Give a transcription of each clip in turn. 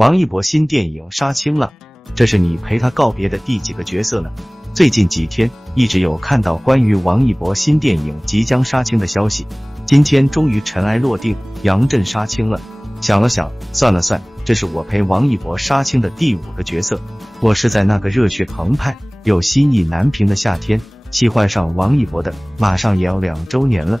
王一博新电影杀青了，这是你陪他告别的第几个角色呢？最近几天一直有看到关于王一博新电影即将杀青的消息，今天终于尘埃落定，杨震杀青了。想了想，算了算，这是我陪王一博杀青的第五个角色。我是在那个热血澎湃、又心意难平的夏天喜欢上王一博的，马上也要两周年了。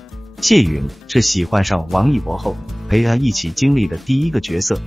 谢允是喜欢上王一博后陪他一起经历的第一个角色。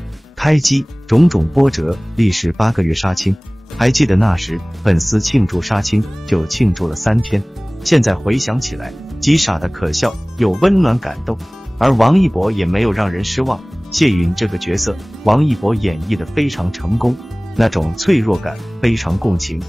开机，种种波折，历时八个月杀青。还记得那时粉丝庆祝杀青就庆祝了三天，现在回想起来，既傻的可笑，又温暖感动。而王一博也没有让人失望。谢允这个角色，王一博演绎的非常成功，那种脆弱感非常共情。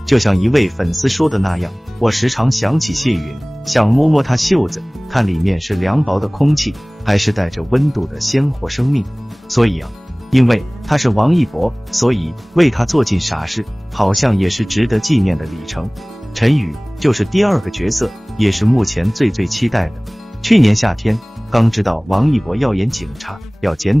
就像一位粉丝说的那样，我时常想起谢允，想摸摸他袖子，看里面是凉薄的空气，还是带着温度的鲜活生命。所以啊。因为他是王一博，所以为他做尽傻事，好像也是值得纪念的里程。陈宇就是第二个角色，也是目前最最期待的。去年夏天刚知道王一博要演警察，要剪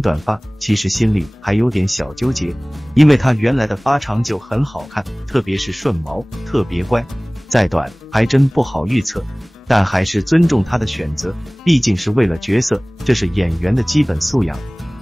短发，其实心里还有点小纠结，因为他原来的发长就很好看，特别是顺毛，特别乖。再短还真不好预测，但还是尊重他的选择，毕竟是为了角色，这是演员的基本素养。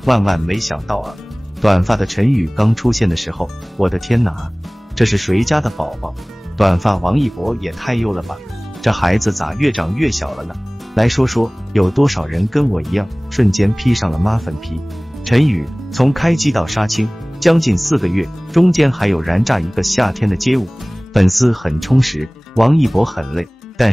万万没想到啊！短发的陈宇刚出现的时候，我的天哪，这是谁家的宝宝？短发王一博也太幼了吧！这孩子咋越长越小了呢？来说说，有多少人跟我一样，瞬间披上了妈粉皮？陈宇从开机到杀青，将近四个月，中间还有燃炸一个夏天的街舞，粉丝很充实，王一博很累，但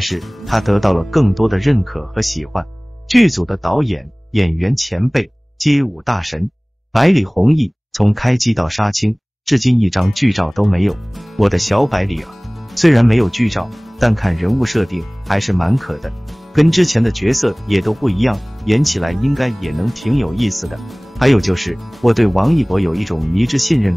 是他得到了更多的认可和喜欢。剧组的导演、演员前辈。街舞大神百里弘毅从开机到杀青，至今一张剧照都没有。我的小百里啊，虽然没有剧照，但看人物设定还是蛮可的，跟之前的角色也都不一样，演起来应该也能挺有意思的。还有就是，我对王一博有一种迷之信任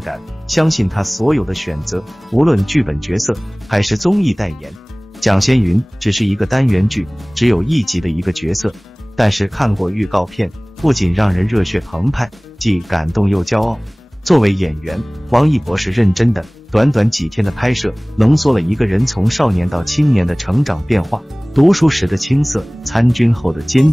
感，相信他所有的选择，无论剧本角色还是综艺代言。蒋先云只是一个单元剧，只有一集的一个角色，但是看过预告片。不仅让人热血澎湃，既感动又骄傲。作为演员，王一博是认真的。短短几天的拍摄，浓缩了一个人从少年到青年的成长变化。读书时的青涩，参军后的坚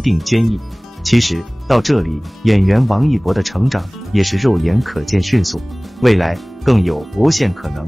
定坚毅。其实到这里，演员王一博的成长也是肉眼可见迅速，未来更有无限可能。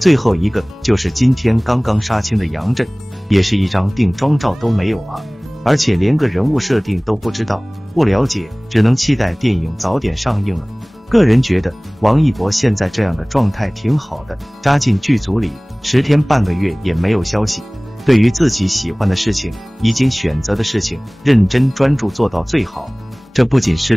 最后一个就是今天刚刚杀青的杨震，也是一张定妆照都没有啊。而且连个人物设定都不知道，不了解，只能期待电影早点上映了。个人觉得王一博现在这样的状态挺好的，扎进剧组里十天半个月也没有消息，对于自己喜欢的事情，已经选择的事情，认真专注做到最好。这不仅是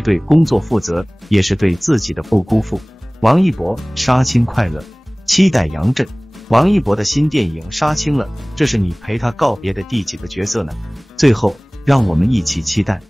对工作负责，也是对自己的不辜负。王一博杀青快乐，期待杨震。王一博的新电影杀青了，这是你陪他告别的第几个角色呢？最后，让我们一起期待。